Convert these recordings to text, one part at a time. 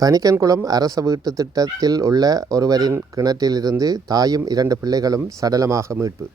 பனிக்கன்குளம் அரச வீட்டு திட்டத்தில் உள்ள ஒருவரின் கிணற்றிலிருந்து தாயும் இரண்டு பிள்ளைகளும் சடலமாக மீட்பு.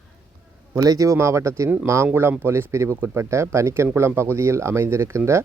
முல்லைத்தீவு மாவட்டத்தின் மாங்குளம் போலீஸ் பிரிவுக்குட்பட்ட பனிக்கன்குளம் பகுதியில் அமைந்திருக்கின்ற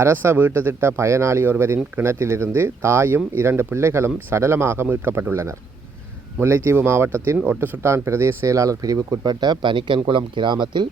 அரச வீட்டு திட்ட பயனாளி ஒருவரின் கிணற்றிலிருந்து தாயும் இரண்டு பிள்ளைகளும் சடலமாக மீட்கப்பட்டுள்ளனர். முல்லைத்தீவு மாவட்டத்தின் ஒட்டுசுட்டான் பிரதேச செயலாளர் பிரிவுக்குட்பட்ட பனிக்கன்குளம் கிராமத்தில்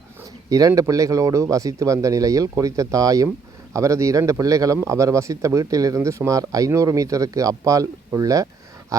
இரண்டு பிள்ளைகளோடு வசித்து வந்த நிலையில் குறித்த தாயும் அவரது இரண்டு பிள்ளைகளும் அவர் வசித்த வீட்டிலிருந்து சுமார் ஐநூறு மீட்டருக்கு அப்பால் உள்ள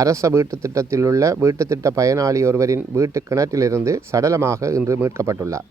அரச வீட்டு திட்டத்தில் உள்ள வீட்டு திட்ட பயனாளி ஒருவரின் வீட்டு கிணற்றிலிருந்து சடலமாக இன்று மீட்கப்பட்டுள்ளார்.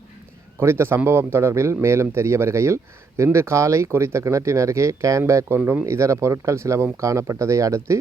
குறித்த சம்பவம் தொடர்பில் மேலும் தெரிய வருகையில் இன்று காலை குறித்த கிணற்றின் அருகே கேன்பேக் ஒன்றும் இதர பொருட்கள் சிலவும் காணப்பட்டதை அடுத்து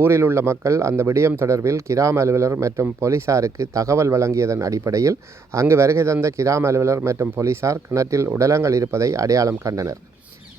ஊரில் உள்ள மக்கள் அந்த விடயம் தொடர்பில் கிராம அலுவலர் மற்றும் போலீசாருக்கு தகவல் வழங்கியதன் அடிப்படையில் அங்கு வருகை தந்த கிராம அலுவலர் மற்றும் போலீசார் கிணற்றில் உடலங்கள் இருப்பதை அடையாளம் கண்டனர்.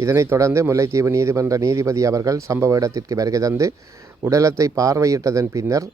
இதனைத் தொடர்ந்து முல்லைத்தீவு நீதிமன்ற நீதிபதி அவர்கள் சம்பவ இடத்திற்கு வருகை தந்து உடலத்தை பார்வையிட்டதன் பின்னர்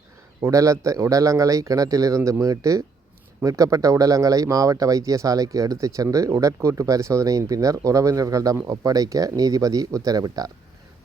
உடலத்தை உடலங்களை கிணற்றிலிருந்து மீட்டு மீட்கப்பட்ட உடலங்களை மாவட்ட வைத்தியசாலைக்கு எடுத்துச் சென்று உடற்கூட்டு பரிசோதனையின் பின்னர் உறவினர்களிடம் ஒப்படைக்க நீதிபதி உத்தரவிட்டார்.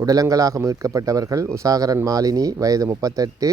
உடலங்களாக மீட்கப்பட்டவர்கள் உசாகரன் மாலினி வயது முப்பத்தெட்டு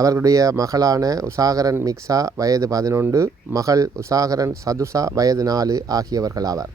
அவர்களுடைய மகளான உசாகரன் மிக்ஸா வயது பதினொன்று மகள் உசாகரன் சதுசா வயது நாலு ஆகியவர்களாவார்.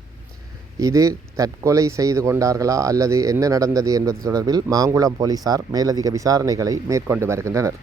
இது தற்கொலை செய்து கொண்டார்களா அல்லது என்ன நடந்தது என்பது தொடர்பில் மாங்குளம் போலீசார் மேலதிக விசாரணைகளை மேற்கொண்டு வருகின்றனர்.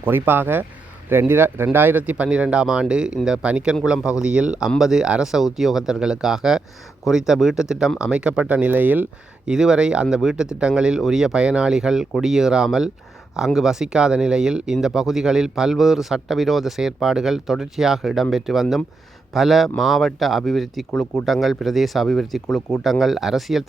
குறிப்பாக ரெண்டிர ரெண்டாயிரத்தி பன்னிரெண்டாம் ஆண்டு இந்த பனிக்கன்குளம் பகுதியில் ஐம்பது அரச உத்தியோகத்தர்களுக்காக குறித்த வீட்டுத் திட்டம் அமைக்கப்பட்ட நிலையில் இதுவரை அந்த வீட்டுத் திட்டங்களில் உரிய பயனாளிகள் குடியேறாமல் அங்கு வசிக்காத நிலையில் இந்த பகுதிகளில் பல்வேறு சட்டவிரோத செயற்பாடுகள் தொடர்ச்சியாக இடம்பெற்று வந்தும் பல மாவட்ட அபிவிருத்தி குழு கூட்டங்கள் பிரதேச அபிவிருத்தி குழு கூட்டங்கள் அரசியல்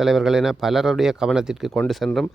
தலைவர்கள் என பலருடைய கவனத்திற்கு கொண்டு சென்றும்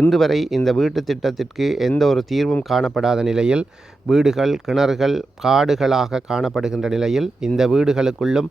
இன்று வரை இந்த வீட்டு திட்டத்திற்கு எந்த ஒரு தீர்வும் காணப்படாத நிலையில் வீடுகள் கிணறுகள் காடுகளாக காணப்படுகின்ற நிலையில் இந்த வீடுகளுக்குள்ளும்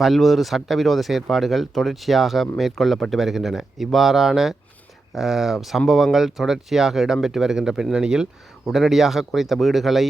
பல்வேறு சட்டவிரோத செயற்பாடுகள் தொடர்ச்சியாக மேற்கொள்ளப்பட்டு வருகின்றன. இவ்வாறான சம்பவங்கள் தொடர்ச்சியாக இடம்பெற்று வருகின்ற பின்னணியில் உடனடியாக குறைத்த வீடுகளை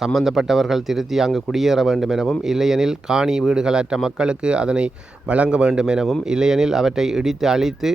சம்பந்தப்பட்டவர்கள் திருத்தி அங்கு குடியேற வேண்டும் எனவும் இல்லையெனில் காணி வீடுகளற்ற மக்களுக்கு அதனை வழங்க வேண்டும் எனவும் இல்லையெனில் அவற்றை இடித்து அழித்து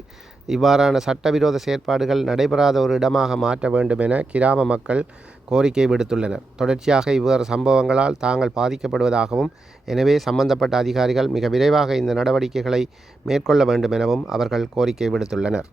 இவ்வாறான சட்டவிரோத செயற்பாடுகள் நடைபெறாத ஒரு இடமாக மாற்ற வேண்டும் என கிராம மக்கள் கோரிக்கை விடுத்துள்ளனர். தொடர்ச்சியாக இவ்வாறு சம்பவங்களால் தாங்கள் பாதிக்கப்படுவதாகவும் எனவே சம்பந்தப்பட்ட அதிகாரிகள் மிக விரைவாக இந்த நடவடிக்கைகளை மேற்கொள்ள வேண்டும் எனவும் அவர்கள் கோரிக்கை விடுத்துள்ளனர்.